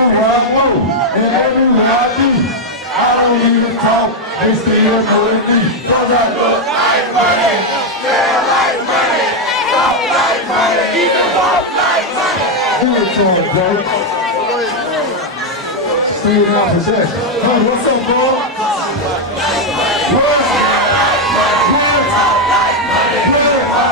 And everywhere I be, I don't even talk. They still knowing me. Cause I look like money, smell like money, talk like money, even walk like money. Do it to bro. Stay in possession. Hey, what's up, bro? What? Everywhere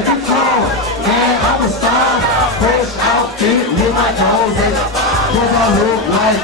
in the car. Man, I'm a star. Fresh outfit with my toes in. Cause I look like,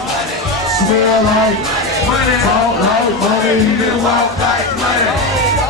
smell like, talk like money, even walk like money.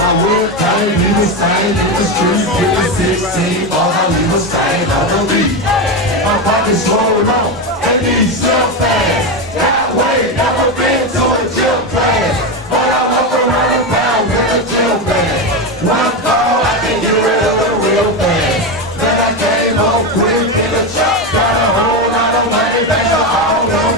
My wood cane, he was stain in the street, getting 16, all I leave was stain on the beat. My pockets swollen up, and these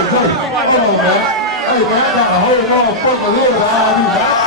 Hey man, I got a whole motherfucker here with all these guys.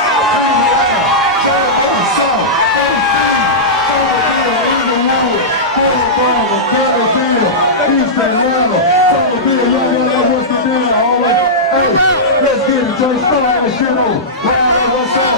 Let's get it, Joe. Start all this shit over. Round up, what's up?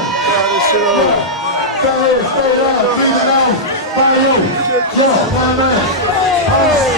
Stay here, stay down, bring it down. Fire you. Yeah, one man. Hey, hey,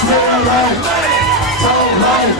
smell like talk like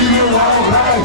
even walk like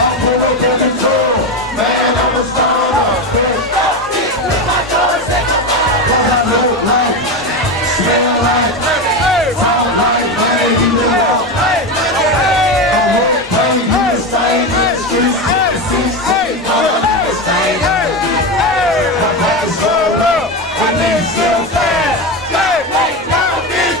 I pull up in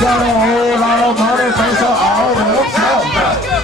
got a whole lot of money, thanks to all the.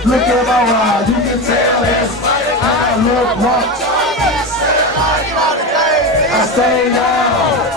Look at my ride, you can tell that's I look what I stay down.